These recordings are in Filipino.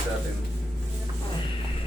legs natin.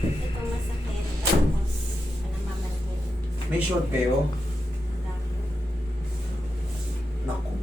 Ito masakit. Tapos, ano mamanhid. May short? Wala. Naku.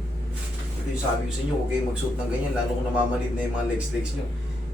Ito yung sabi ko sa inyo, huwag kayong magsuot ng ganyan, lalo kung namamanid na yung mga legs-legs nyo.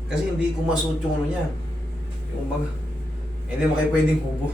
Kasi hindi ko masuot yung ano niya. Yung mga, hindi mo kayo pwedeng kubo.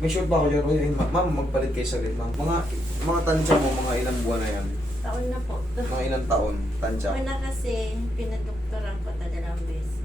May short ba ako dyan? Ay, ma- Ma'am, magpalit kayo saglit, ma'am. Mga, mga tansya mo, mga ilang buwan na yan. Taon na po. Mga ilang taon, tansya. Una kasi, pinadoktoran ko ta dalawang beses.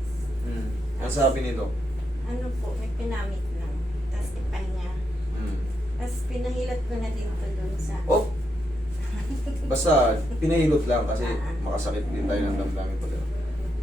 Ang sabi nito? Ano po, may pinamit lang. Tapos ipahinga. Hmm. Tapos pinahilat ko na din to doon sa... Oh! Basta, pinahilot lang kasi makasakit din tayo ng damdamin ko.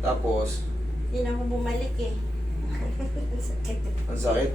Tapos, Hindi na ako bumalik eh. Sakit. ang sakit.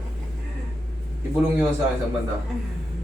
Ibulong nyo sa akin sa banda.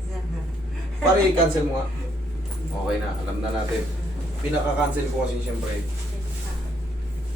Sa- Pare, i-cancel mo nga. Okay na, alam na natin. Pinaka-cancel ko kasi siyempre,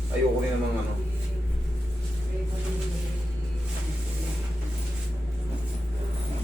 ayoko rin namang ano.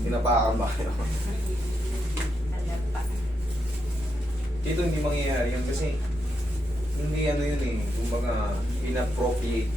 Tinapakan ba kayo? Dito hindi mangyayari yun kasi hindi ano yun eh, kumbaga inappropriate.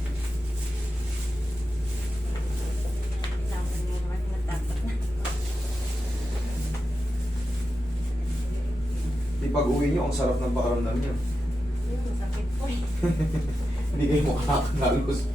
Di pag uwi nyo, ang sarap ng pakaramdam nyo. Yun, sakit po eh. Hindi kayo makakagalos.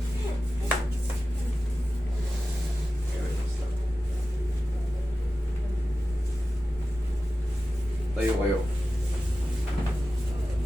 Tayo kayo.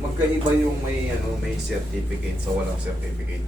Magkaiba yung may ano, may certificate sa walang certificate.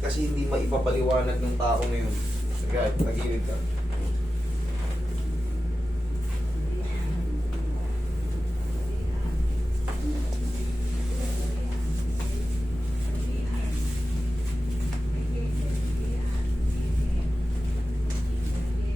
Kasi hindi maipapaliwanag ng tao ngayon. Sige, tagilid ka.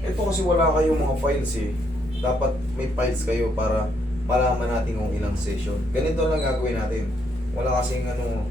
Ito kasi wala kayong mga files eh. Dapat may files kayo para malaman natin kung ilang session. Ganito lang gagawin natin. Wala kasing ano...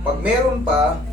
Pag meron pa,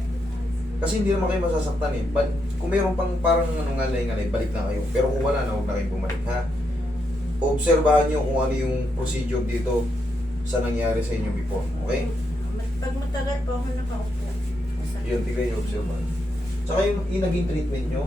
kasi hindi naman kayo masasaktan eh. But, kung meron pang parang ano ngalay-ngalay, balik na kayo. Pero kung wala na, huwag na kayong bumalik ha. Obserbahan nyo kung ano yung procedure dito sa nangyari sa inyo before. Okay? Pag matagal po ako nakaupo. Yun, tignan nyo, obserbahan. Tsaka yung, yung naging treatment nyo,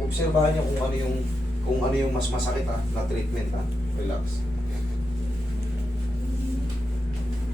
obserbahan nyo kung ano yung kung ano yung mas masakit ah, na treatment ah. Relax.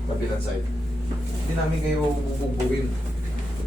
Kabilang side. Hindi namin kayo bubugbugin.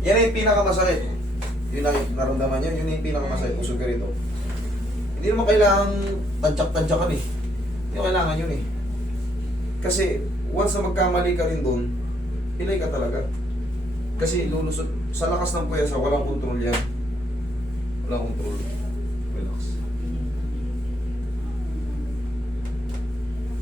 Yan na yung pinakamasakit. Yun na naramdaman nyo, yun yung pinakamasakit. Usog ka rito. Hindi naman kailangan tadyak-tadyakan eh. Hindi kailangan yun eh. Kasi once na magkamali ka rin doon, pilay ka talaga. Kasi lulusot, sa lakas ng puwersa, walang control yan. Walang control. Relax.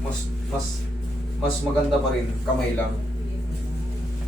Mas, mas, mas maganda pa rin, kamay lang.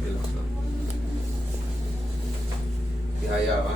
Relax lang. Ihaya ka.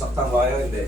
Saktan ba kayo? Hindi.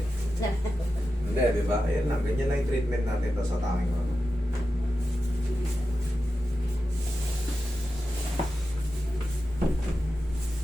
Hindi, di ba? Ayan lang, ganyan lang yung treatment natin tapos sa tanging ano.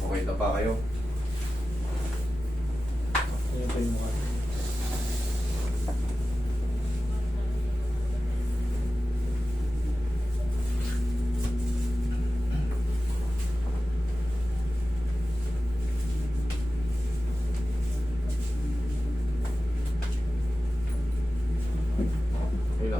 Okay na pa kayo? Ayan pa yung mukha.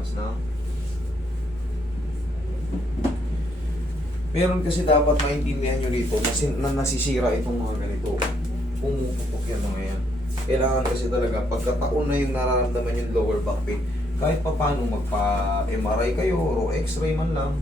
Relax na. Meron kasi dapat maintindihan nyo rito na, sin- na nasisira itong mga ganito. Pumuputok yan mga yan. Kailangan kasi talaga, pagkataon na yung nararamdaman yung lower back pain, kahit pa paano magpa-MRI kayo o x-ray man lang,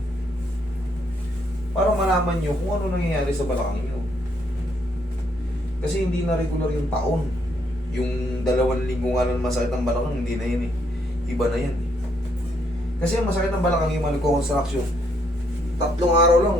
para malaman nyo kung ano nangyayari sa balakang nyo. Kasi hindi na regular yung taon. Yung dalawang linggo nga lang masakit ang balakang, hindi na yun eh. Iba na yan eh. Kasi ang masakit ang balakang yung mga nagko-construction, tatlong araw lang,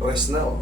rest na. Oh.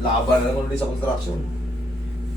Laban na ulit sa construction.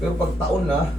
Pero pag taon na,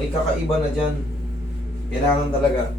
may kakaiba na dyan. Kailangan talaga,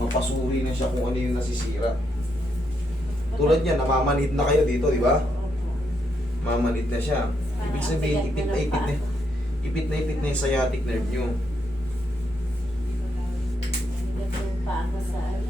mapasuri na siya kung ano yung nasisira. Tulad niya, namamanid na kayo dito, di ba? Mamanid na siya. Ibig sabihin, ipit na ipit na. Ipit na ipit na yung sciatic nerve nyo. Ganyan pa ako sa ano.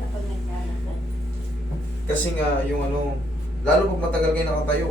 Kasi nga, yung ano, lalo pag matagal kayo nakatayo,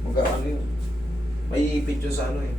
magkaano yun, may ipit yun sa ano eh.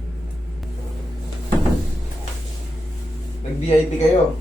Nag-VIP kayo.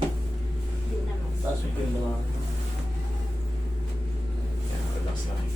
Hindi naman. Pasok yung mga... Yan, relax lang.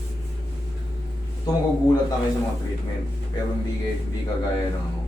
Ito magugulat na kayo sa mga treatment. Pero hindi, kayo, hindi kagaya ng ano.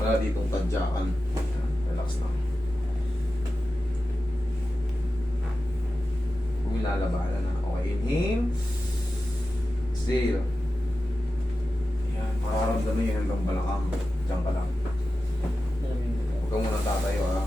Wala ditong tadyakan. Yan, relax lang. Kung ilalabanan na. Inhale. Exhale. Yan, mararamdaman yun hanggang balakang. Diyan ka lang. Huwag ka muna tatayo ha.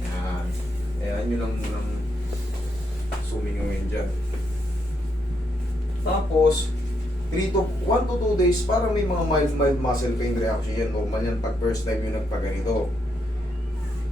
Yan. Ayan nyo lang munang sumingawin dyan. Tapos, 3 to 1 to 2 days, parang may mga mild mild muscle pain reaction yan. Normal yan pag first time yung nagpaganito.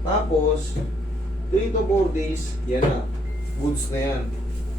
Tapos, 3 to 4 days, yan na. Goods na yan.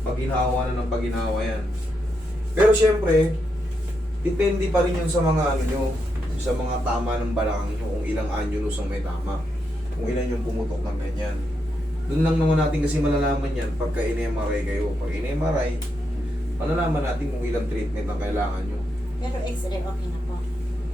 Paginawa na ng paginawa yan. Pero syempre, depende pa rin yun sa mga ano nyo, sa mga tama ng balakang nyo, kung ilang annulus ang may tama. Kung ilan yung pumutok ng ganyan. Doon lang naman natin kasi malalaman yan pagka in-MRI kayo. Pag in-MRI, malalaman natin kung ilang treatment ang kailangan nyo. Pero x-ray okay na po.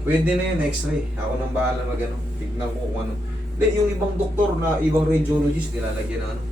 Pwede na yun, x-ray. Ako nang bahala mag ano, tignan ko kung ano. Hindi, yung ibang doktor na, ibang radiologist, nilalagyan ng ano.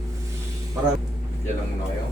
Marami. Yan lang muna kayo.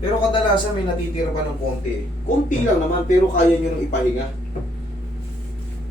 Pero kadalasan may natitira pa ng konti. Konti lang naman, pero kaya nyo nang ipahinga.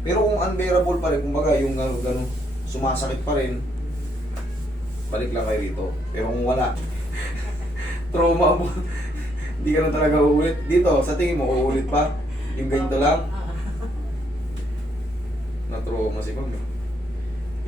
Pero kung unbearable pa rin, kumbaga yung gano'n, gano'n, sumasakit pa rin, balik lang kayo rito. Pero kung wala, trauma mo, hindi ka na talaga uulit. Dito, sa tingin mo, uulit pa? Yung ganito lang? Oo. Na-trauma si eh.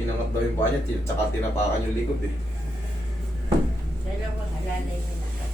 Inangat daw yung ti- tsaka tinapakan yung likod eh. Dalawang alalay mo na.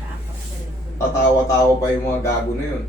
Kaakap sa likod. Tatawa-tawa pa yung mga gago na yun.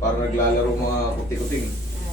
Para naglalaro mga kuti-kuting.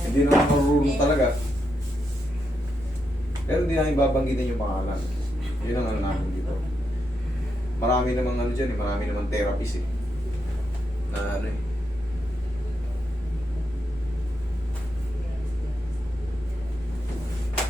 Hindi naman marunong talaga. Pero hindi namin babanggitin yung pangalan. Yun ang ano namin dito. Marami namang ano dyan eh, marami namang therapist eh. Na ano eh.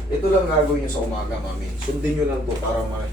Ito lang gagawin nyo sa umaga, mami. Sundin nyo lang to para ma...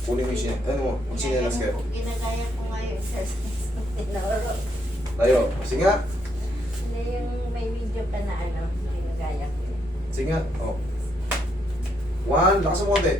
Kunin mo yung siya. Ano mo? Magsinyalas kayo. Ginagaya ko nga yung exercise ng tinoro. Tayo. Sige nga. Hindi yung may video pa na ano, ginagaya ko. Sige nga. Oh. One. Lakas mo konti.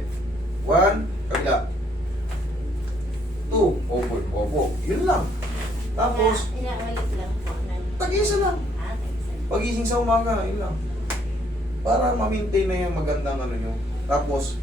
One. Kabila. Two. Opo. Opo. Yun lang. Tapos, Ilang ilang ulit lang po. tag-isa lang. Ah, tag-isa. Pagising sa umaga, yun lang. Para ma-maintain na yung magandang ano nyo. Tapos,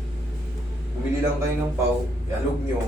bumili lang kayo ng pau, ialog nyo.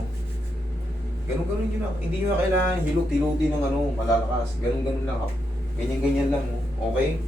Ganun-ganun nyo na. Hindi nyo na kailangan hilot-hiloti ng ano, malalakas. Ganun-ganun lang. Ganyan-ganyan lang. oh. Okay?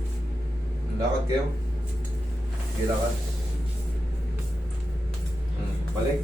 Lakad kayo. Sige, lakad. Hmm. Balik.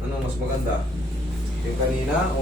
Ano mas maganda? Yung kanina o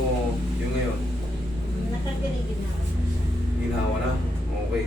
yung ngayon? Nakagaligid na ako. Ginawa na? Okay.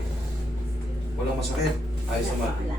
Walang masakit. Ayos naman. Wala.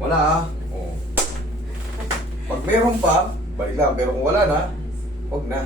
Wala ah. Oo. Pag meron pa, balik lang. Pero kung wala na, huwag na.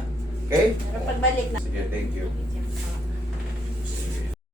Okay? Pero pagbalik na. Sige, thank you.